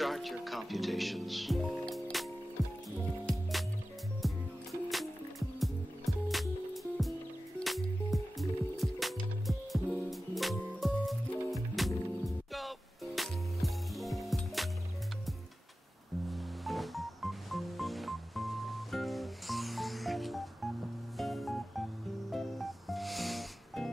start your computations.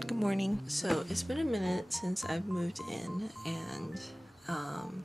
Good morning. So it's been a minute since I've moved in, and um,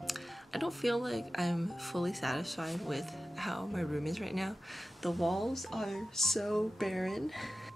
I don't feel like I'm fully satisfied with how my room is right now. The walls are so barren.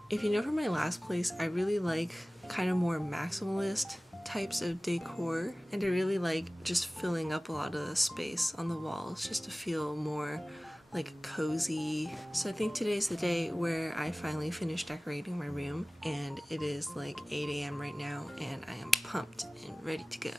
If you know from my last place, I really like kind of more maximalist types of decor, and I really like just filling up a lot of the space on the walls just to feel more like cozy. So I think today's the day where I finally finish decorating my room and it is like 8 a.m. right now and I am pumped and ready to go.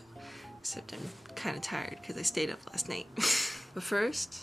Except I'm kind of tired because I stayed up last night. but first,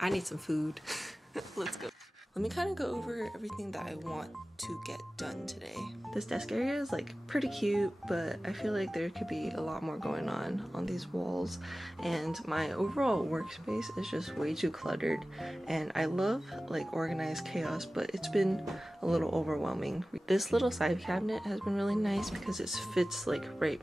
I need some food. Let's go. Let me kind of go over everything that I want to get done today. This desk area is like pretty cute, but I feel like there could be a lot more going on on these walls. And my overall workspace is just way too cluttered. And I love like organized chaos, but it's been a little overwhelming. This little side cabinet has been really nice because it fits like right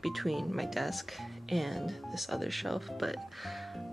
between my desk and this other shelf, but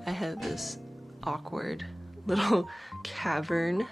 I have this awkward little cavern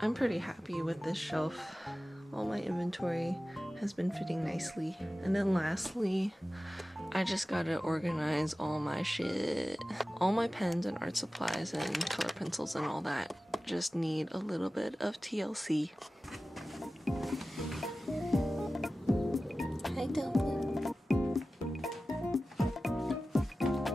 I'm pretty happy with this shelf. All my inventory has been fitting nicely. And then lastly, I just gotta organize all my shit. All my pens and art supplies and color pencils and all that just need a little bit of TLC.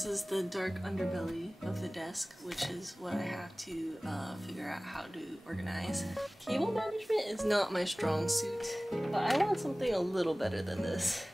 This is the dark underbelly of the desk, which is what I have to uh, figure out how to organize. Cable management is not my strong suit, but I want something a little better than this.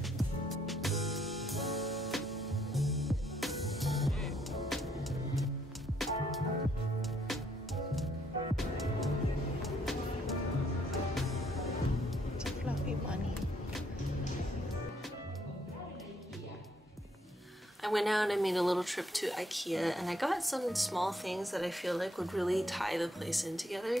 I went out and made a little trip to Ikea and I got some small things that I feel like would really tie the place in together.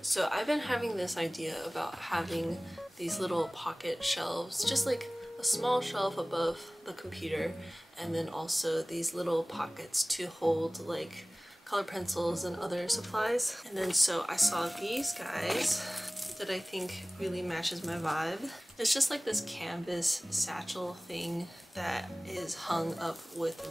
So I've been having this idea about having these little pocket shelves, just like a small shelf above the computer and then also these little pockets to hold like color pencils and other supplies. And then so I saw these guys that I think really matches my vibe. It's just like this canvas satchel thing that is hung up with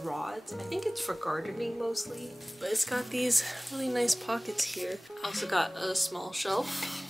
rods. I think it's for gardening mostly, but it's got these really nice pockets here. I also got a small shelf.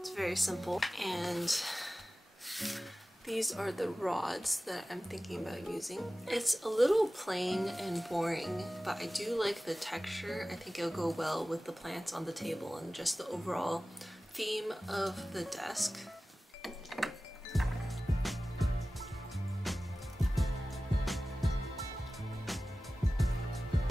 It's very simple and these are the rods that I'm thinking about using. It's a little plain and boring, but I do like the texture. I think it'll go well with the plants on the table and just the overall theme of the desk.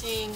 Dang,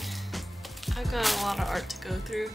I've got a lot of art to go through.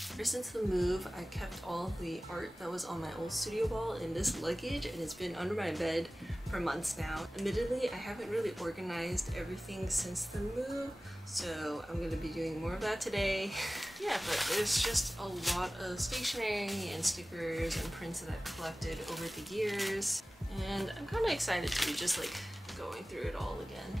Ever since the move, I kept all the art that was on my old studio wall in this luggage and it's been under my bed for months now. Admittedly, I haven't really organized everything since the move, so I'm gonna be doing more of that today. yeah, but there's just a lot of stationery and stickers and prints that I've collected over the years, and I'm kind of excited to be just like going through it all again.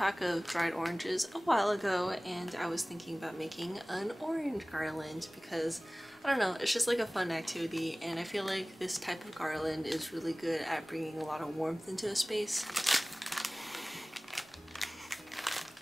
Pack of dried oranges a while ago and I was thinking about making an orange garland because I don't know, it's just like a fun activity and I feel like this type of garland is really good at bringing a lot of warmth into a space.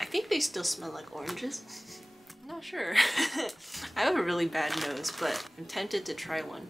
I think they still smell like oranges. I'm not sure. I have a really bad nose, but I'm tempted to try one.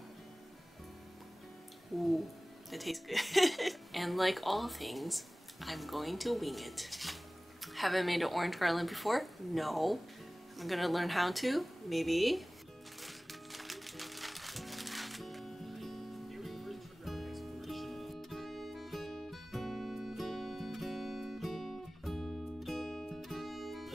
Ooh, that tastes good. and like all things, I'm going to wing it. Haven't made an orange garland before? No. I'm gonna learn how to? Maybe.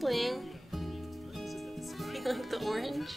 Bling. You like the orange?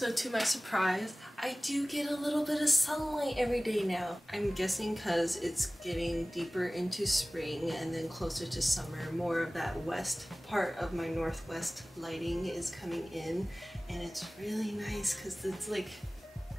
So to my surprise, I do get a little bit of sunlight every day now. I'm guessing because it's getting deeper into spring and then closer to summer, more of that west part of my northwest lighting is coming in and it's really nice because it's like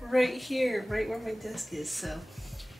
right here, right where my desk is. So,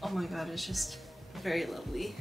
oh my god, it's just very lovely.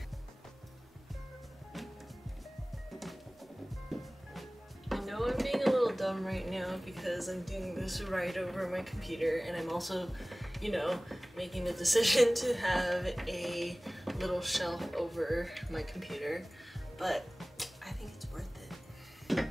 Dumb right now because I'm doing this right over my computer and I'm also, you know, making the decision to have a little shelf over my computer, but I think it's worth it.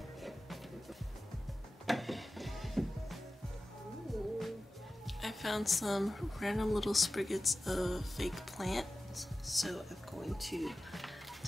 I found some random little spriggets of fake plants, so I'm going to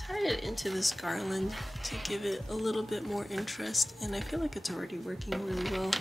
tie it into this garland to give it a little bit more interest and I feel like it's already working really well.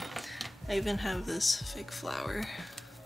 I even have this fake flower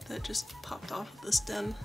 that just popped off of the stem.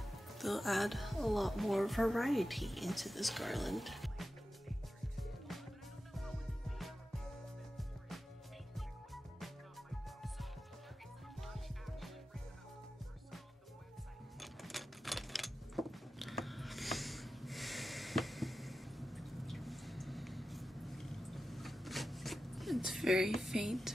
They'll add a lot more variety into this garland.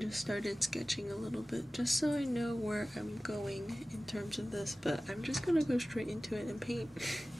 Just started sketching a little bit just so I know where I'm going in terms of this, but I'm just gonna go straight into it and paint.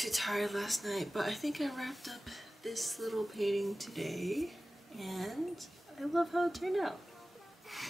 too tired last night, but I think I wrapped up this little painting today, and I love how it turned out.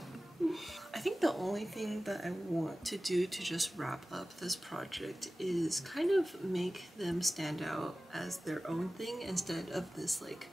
I think the only thing that I want to do to just wrap up this project is kind of make them stand out as their own thing instead of this like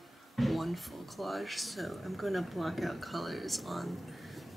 one full collage. So I'm going to block out colors on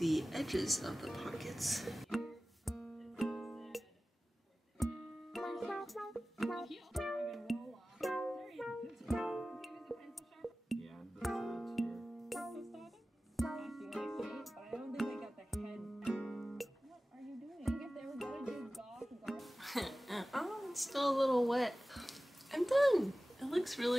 the edges of the pockets.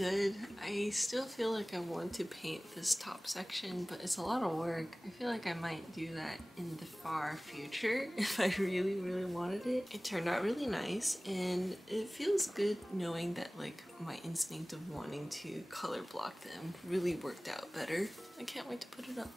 Good. I still feel like I want to paint this top section, but it's a lot of work. I feel like I might do that in the far future if I really, really wanted it. It turned out really nice and it feels good knowing that like my instinct of wanting to color block them really worked out better. I can't wait to put it up.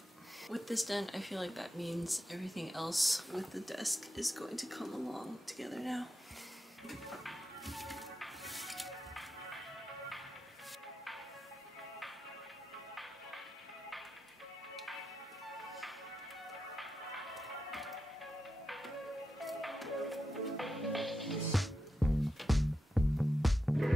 With this done, I feel like that means everything else with the desk is going to come along together now.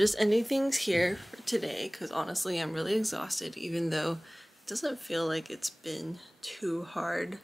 Just ending things here for today because honestly I'm really exhausted even though it doesn't feel like it's been too hard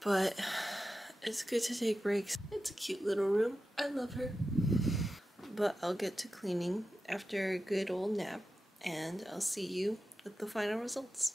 but it's good to take breaks. It's a cute little room. I love her. But I'll get to cleaning after a good old nap and I'll see you with the final results.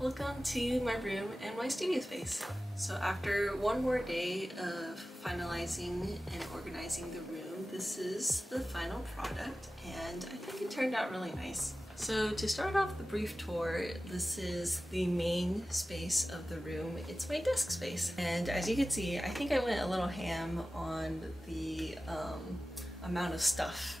Welcome to my room and my studio space. So after one more day of finalizing and organizing the room, this is the final product and I think it turned out really nice. So to start off the brief tour, this is the main space of the room. It's my desk space. And as you can see, I think I went a little ham on the um, amount of stuff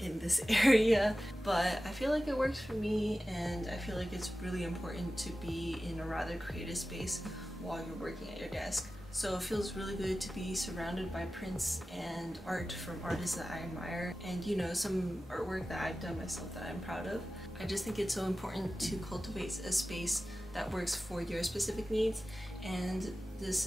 in this area but I feel like it works for me and I feel like it's really important to be in a rather creative space while you're working at your desk. So it feels really good to be surrounded by prints and art from artists that I admire and you know some artwork that I've done myself that I'm proud of. I just think it's so important to cultivate a space that works for your specific needs and this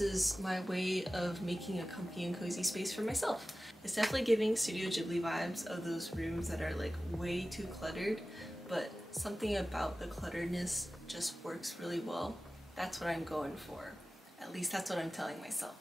is my way of making a comfy and cozy space for myself. It's definitely giving Studio Ghibli vibes of those rooms that are like way too cluttered but something about the clutteredness just works really well. That's what I'm going for. At least that's what I'm telling myself.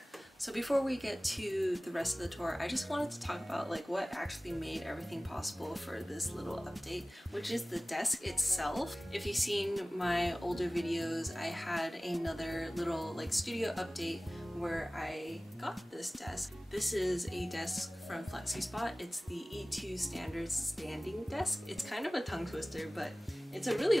so before we get to the rest of the tour, I just wanted to talk about like what actually made everything possible for this little update, which is the desk itself. If you've seen my older videos, I had another little like studio update where I got this desk. This is a desk from FlexiSpot. It's the E2 standard standing desk. It's kind of a tongue twister, but it's a really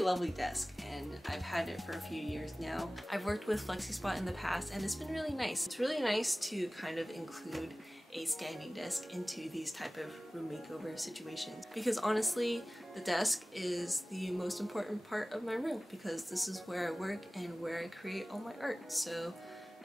lovely desk and I've had it for a few years now. I've worked with FlexiSpot in the past and it's been really nice. It's really nice to kind of include a standing desk into these type of room makeover situations because honestly the desk is the most important part of my room because this is where I work and where I create all my art so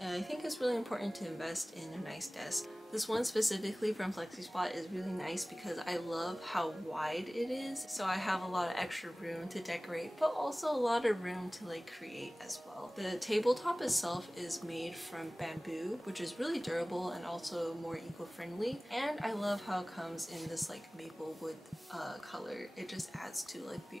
uh, I think it's really important to invest in a nice desk. This one specifically from FlexiSpot is really nice because I love how wide it is. So I have a lot of extra room to decorate, but also a lot of room to like create as well. The tabletop itself is made from bamboo, which is really durable and also more eco-friendly. And I love how it comes in this like maple wood uh, color. It just adds to like the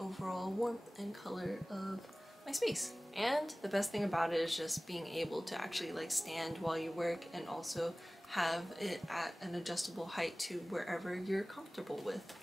overall warmth and color of my space. And the best thing about it is just being able to actually like stand while you work and also have it at an adjustable height to wherever you're comfortable with.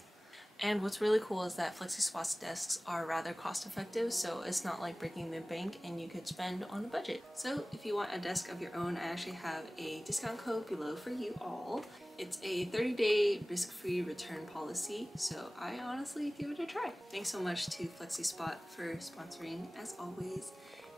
And what's really cool is that FlexiSpot's desks are rather cost effective, so it's not like breaking the bank and you could spend on a budget. So if you want a desk of your own, I actually have a discount code below for you all. It's a 30 day risk free return policy, so I honestly give it a try. Thanks so much to FlexiSpot for sponsoring as always,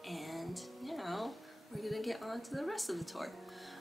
and now we're gonna get on to the rest of the tour.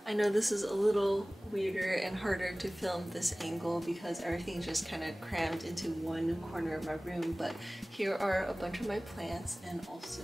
I know this is a little weirder and harder to film this angle because everything's just kind of crammed into one corner of my room, but here are a bunch of my plants and also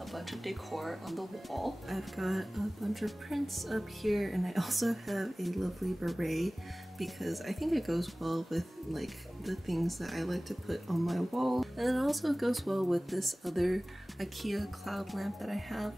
a bunch of decor on the wall. I've got a bunch of prints up here and I also have a lovely beret because I think it goes well with like the things that I like to put on my wall and it also goes well with this other IKEA cloud lamp that I have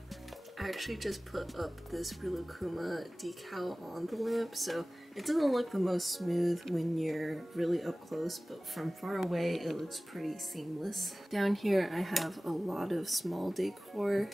I actually just put up this Rilakkuma decal on the lamp, so it doesn't look the most smooth when you're really up close, but from far away it looks pretty seamless. Down here I have a lot of small decor,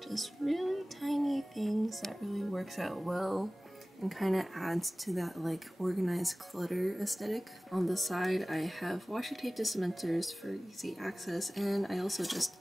just really tiny things that really works out well and kind of adds to that like organized clutter aesthetic. On the side I have washi tape dismenters for easy access and I also just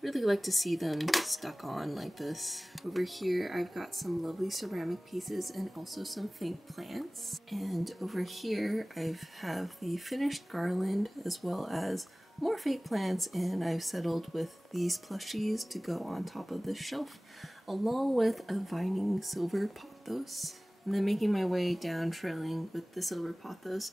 really like to see them stuck on like this. Over here I've got some lovely ceramic pieces and also some fake plants. And over here I have the finished garland as well as more fake plants and I've settled with these plushies to go on top of the shelf along with a vining silver pothos. And then making my way down trailing with the silver pothos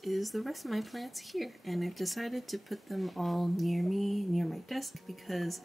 is the rest of my plants here. And I've decided to put them all near me, near my desk, because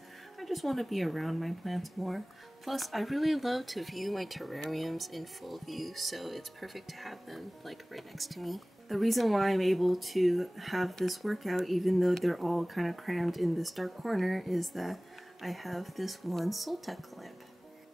just want to be around my plants more. Plus, I really love to view my terrariums in full view, so it's perfect to have them like right next to me. The reason why I'm able to have this workout, even though they're all kind of crammed in this dark corner, is that I have this one Soltech lamp.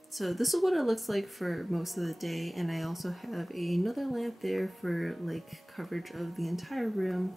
So this is what it looks like for most of the day, and I also have another lamp there for like coverage of the entire room,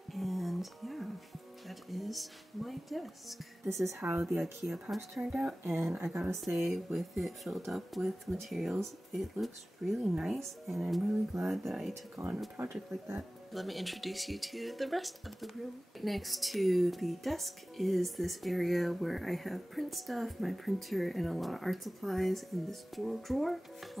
and yeah. That is my desk. This is how the Ikea pouch turned out and I gotta say with it filled up with materials it looks really nice and I'm really glad that I took on a project like that. Let me introduce you to the rest of the room. Next to the desk is this area where I have print stuff, my printer, and a lot of art supplies in this drawer. drawer. A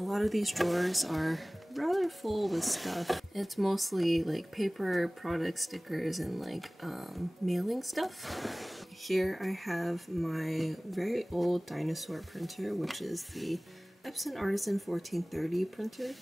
lot of these drawers are rather full with stuff. It's mostly like paper, product stickers, and like um, mailing stuff. Here I have my very old dinosaur printer, which is the Epson Artisan 1430 printer.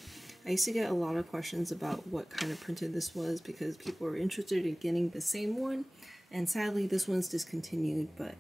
I used to get a lot of questions about what kind of printer this was because people were interested in getting the same one and sadly this one's discontinued but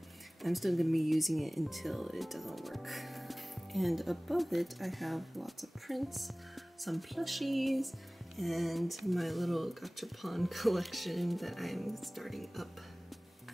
I'm still going to be using it until it doesn't work. And above it I have lots of prints, some plushies, and my little gachapon collection that I'm starting up.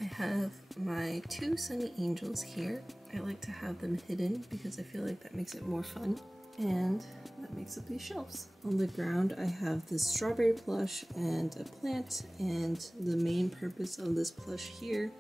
I have my two Sunny Angels here. I like to have them hidden because I feel like that makes it more fun. And that makes up these shelves. On the ground I have this strawberry plush and a plant and the main purpose of this plush here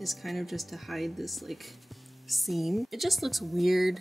is kind of just to hide this like seam. It just looks weird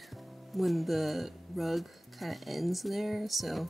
when the rug kind of ends there so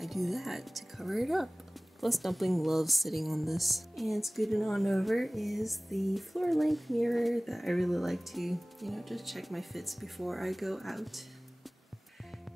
I do that to cover it up. Plus Dumpling loves sitting on this. And scooting on over is the floor length mirror that I really like to, you know, just check my fits before I go out.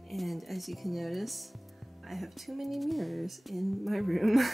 And as you can notice, I have too many mirrors in my room.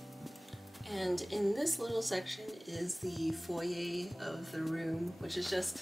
and in this little section is the foyer of the room, which is just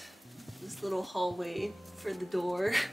this little hallway for the door.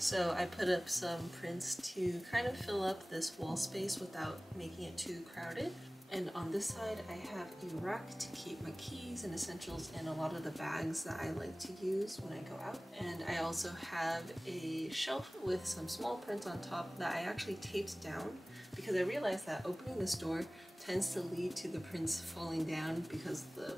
So I put up some prints to kind of fill up this wall space without making it too crowded. And on this side, I have a rack to keep my keys and essentials and a lot of the bags that I like to use when I go out. And I also have a shelf with some small prints on top that I actually taped down because I realized that opening this door tends to lead to the prints falling down because the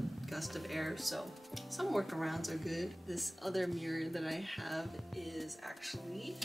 gust of air. So some workarounds are good. This other mirror that I have is actually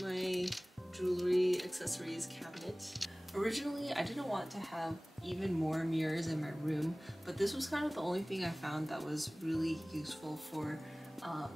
my jewelry accessories cabinet. Originally, I didn't want to have even more mirrors in my room, but this was kind of the only thing I found that was really useful for um,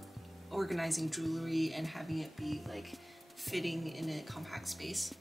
organizing jewelry and having it be like fitting in a compact space.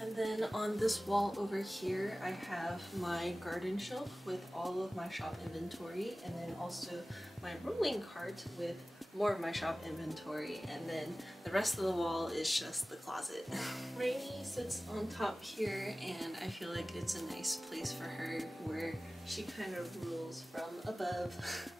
And then on this wall over here, I have my garden shelf with all of my shop inventory and then also my rolling cart with more of my shop inventory and then the rest of the wall is just the closet. Rainy sits on top here and I feel like it's a nice place for her where she kind of rules from above.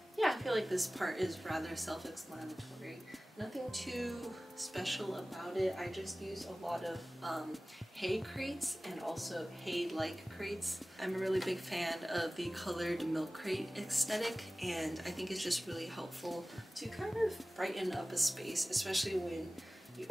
yeah, I feel like this part is rather self-explanatory. Nothing too special about it. I just use a lot of um, hay crates and also hay-like crates. I'm a really big fan of the colored milk crate aesthetic and I think it's just really helpful to kind of brighten up a space, especially when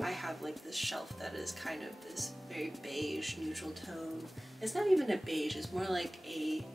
I have like this shelf that is kind of this very beige neutral tone. It's not even a beige, it's more like a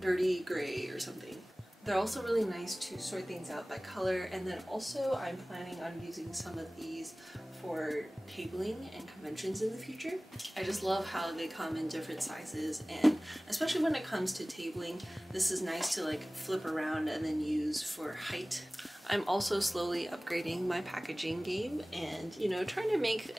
dirty gray or something. They're also really nice to sort things out by color and then also I'm planning on using some of these for tabling and conventions in the future. I just love how they come in different sizes and especially when it comes to tabling, this is nice to like flip around and then use for height. I'm also slowly upgrading my packaging game and you know trying to make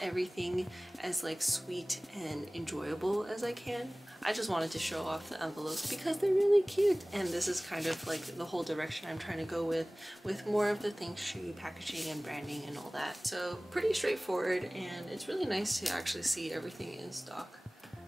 everything as like sweet and enjoyable as I can. I just wanted to show off the envelopes because they're really cute and this is kind of like the whole direction I'm trying to go with with more of the Thanksxu packaging and branding and all that. So pretty straightforward and it's really nice to actually see everything in stock.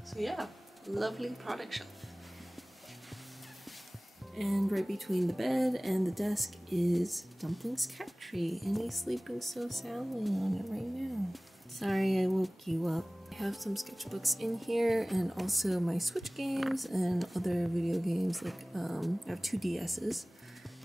So yeah, lovely product shelf. And right between the bed and the desk is Dumpling's cat tree and he's sleeping so soundly on it right now. Sorry I woke you up. I have some sketchbooks in here and also my Switch games and other video games like um, I have two DS's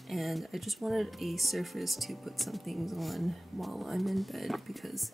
and I just wanted a surface to put some things on while I'm in bed because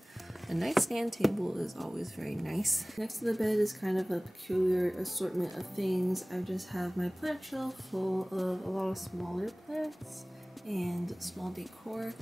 a nightstand table is always very nice. Next to the bed is kind of a peculiar assortment of things. I just have my plant shelf full of a lot of smaller plants and small decor.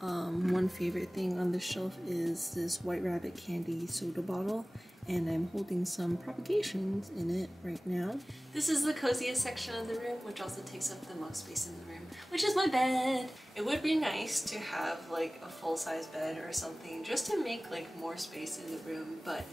Um, one favorite thing on the shelf is this White Rabbit candy soda bottle and I'm holding some propagations in it right now. This is the coziest section of the room, which also takes up the most space in the room, which is my bed. It would be nice to have like a full-size bed or something just to make like more space in the room, but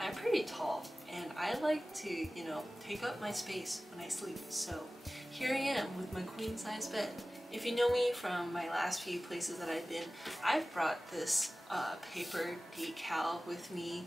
I'm pretty tall and I like to, you know, take up my space when I sleep. So here I am with my queen size bed. If you know me from my last few places that I've been, I've brought this uh, paper decal with me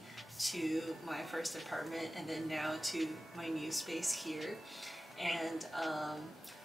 to my first apartment and then now to my new space here. And um,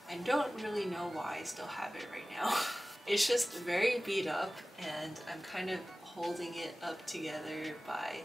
I don't really know why I still have it right now. it's just very beat up and I'm kind of holding it up together by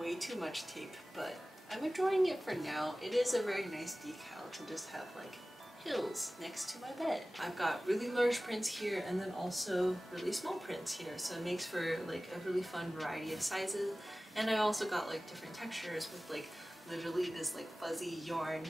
way too much tape, but I'm enjoying it for now. It is a very nice decal to just have like hills next to my bed. I've got really large prints here and then also really small prints here so it makes for like a really fun variety of sizes and I also got like different textures with like literally this like fuzzy yarn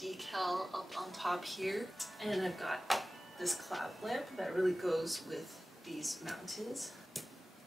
decal up on top here and I've got this cloud lamp that really goes with these mountains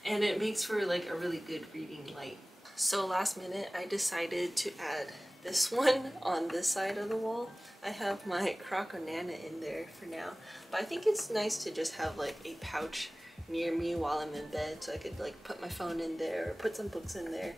and it makes for like a really good reading light. So last minute I decided to add this one on this side of the wall. I have my Croconana in there for now, but I think it's nice to just have like a pouch near me while I'm in bed so I could like put my phone in there or put some books in there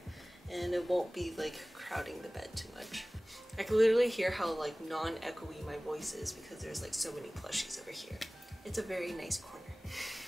and it won't be like crowding the bed too much. I can literally hear how like non-echoey my voice is because there's like so many plushies over here. It's a very nice corner.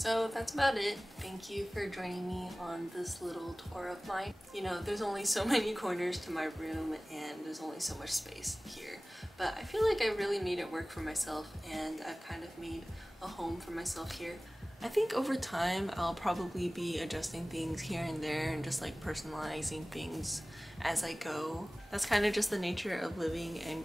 So that's about it. Thank you for joining me on this little tour of mine. You know, there's only so many corners to my room and there's only so much space here. But I feel like I really made it work for myself and I've kind of made a home for myself here. I think over time I'll probably be adjusting things here and there and just like personalizing things as I go. That's kind of just the nature of living and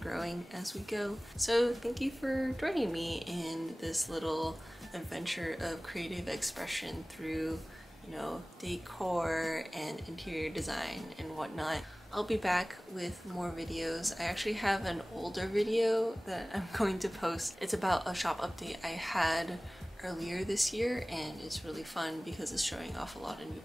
growing as we go. So thank you for joining me in this little adventure of creative expression through you know decor and interior design and whatnot. I'll be back with more videos. I actually have an older video that I'm going to post. It's about a shop update I had earlier this year and it's really fun because it's showing off a lot of new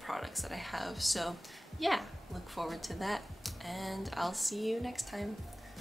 products that I have. So yeah, look forward to that and I'll see you next time.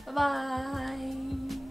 Bye bye!